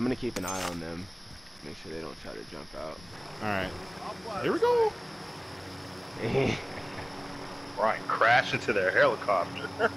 I'm gonna keep an eye on them. Make sure they don't try to jump out. Alright. Here we go. Brian crashed into their helicopter.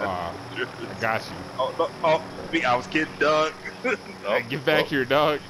Aw, I got you. oh, oh, oh, me, I was getting dunked. oh, Get back here, dog.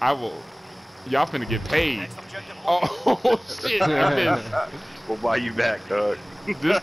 I will. Y'all finna get paid. Oh, shit. I missed. We'll buy you back, dog. This,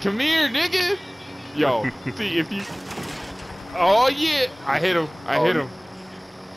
come here, nigga. Yo, see if you. Oh yeah, I hit him. I oh, hit Oh, him.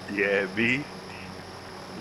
Yeah, B.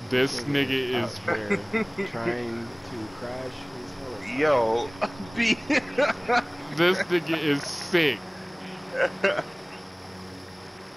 This nigga Out is. there trying to crash his helicopter. Yo, B. This nigga is sick.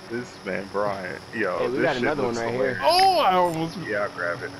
this man, Brian. Yo, Hey, we this got shit another one right hilarious. here. Oh, I almost. Yeah, I'll grab it.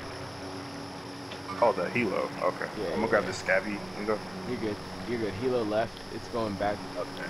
Oh, the helo. Okay. Yeah, I'm gonna grab the scabby and go. You're good. You're good. Helo left. It's going back. Okay.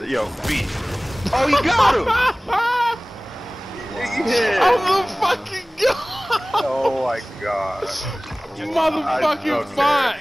Yo, B. Oh, you got him! Yeah. Oh the fucking god! Oh my god. Motherfucking okay. bot!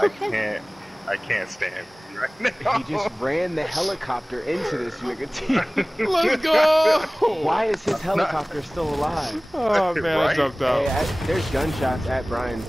I can't. I can't stand right now. He just ran the helicopter into this nigga team. Let's go! Why is his helicopter still alive? Oh man, I Right? jumped Hey, out. I, there's gunshots at Brian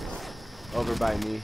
over by me.